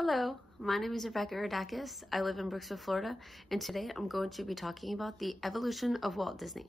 Hello, my name is Rebekah Erdakos. I live in Brooksville, Florida, and today I'm going to be talking about the evolution of Walt Disney.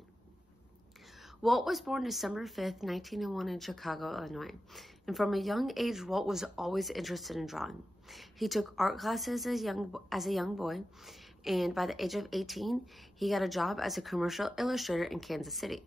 Walt was born December 5th, 1901 in Chicago, Illinois, and from a young age, Walt was always interested in drawing. He took art classes as, young, as a young boy, and by the age of 18, he got a job as a commercial illustrator in Kansas City.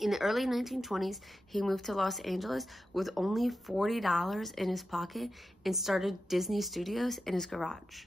In the early 1920s, he moved to Los Angeles with only $40 in his pocket and started Disney Studios in his garage.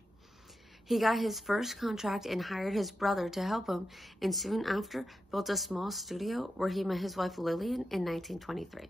He got his first contract and hired his brother to help him, and soon after built a small studio where he met his wife Lillian in 1923.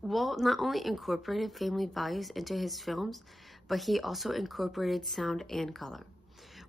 Walt not only incorporated family values into his films, but he also incorporated sound and color.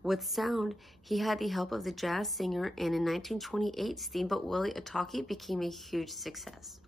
With sound, he had the help of the jazz singer, and in 1928, Steamboat Willie Otaki became a huge success.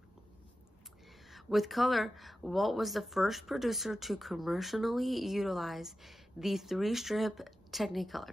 With color, Walt was the first producer to commercially utilize the three-strip Technicolor.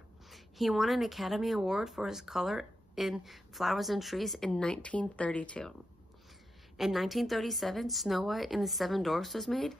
He won an Academy Award for his color in Flowers and Trees in 1932. In 1937, Snow White and the Seven Dwarfs was made,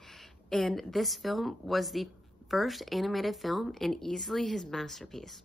and this film was the first animated film and easily his masterpiece.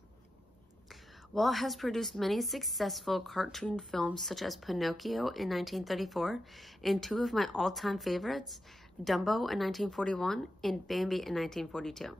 Walt has produced many successful cartoon films such as Pinocchio in 1934 and two of my all-time favorites, Dumbo in 1941 and Bambi in 1942.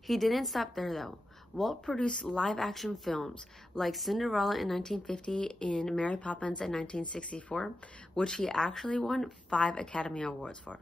He didn't stop there though. Walt produced live-action films like Cinderella in 1950 and Mary Poppins in 1964, which he actually won five Academy Awards for.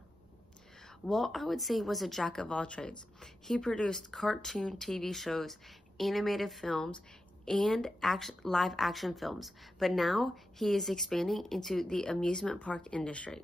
Walt, I would say, was a jack of all trades. He produced cartoon TV shows, animated films, and action, live action films, but now he is expanding into the amusement park industry.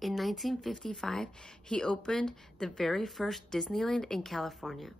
In 1955, he opened the very first Disneyland in California.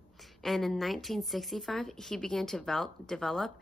And in 1965, he began to develop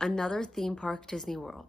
another theme park, Disney World.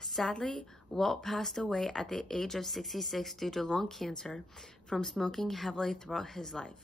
Sadly, Walt passed away at the age of 66 due to lung cancer from smoking heavily throughout his life.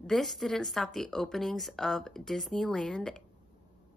This didn't stop the openings of Disneyland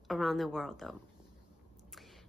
around the world though.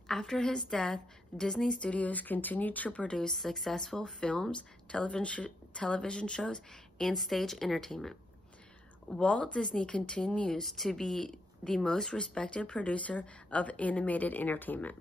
After his death, Disney Studios continued to produce successful films, television, television shows, and stage entertainment. Walt Disney continues to be the most respected producer of animated entertainment.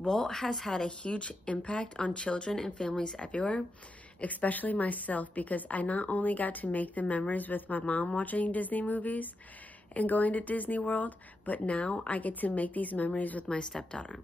Walt has had a huge impact on children and families everywhere, especially myself, because I not only got to make the memories with my mom watching Disney movies and going to Disney World, but now I get to make these memories with my stepdaughter.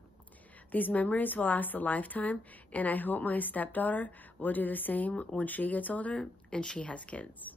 These memories will last a lifetime, and I hope my stepdaughter will do the same when she gets older and she has kids.